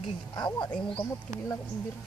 gig awa imong eh, kamot kini lang umbira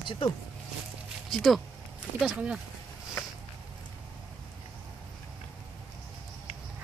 di situ Situ. Kita sa kamera.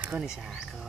ako ni siya ako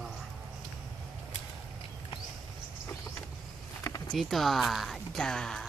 Dito ah. Da.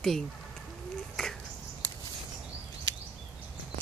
Ting.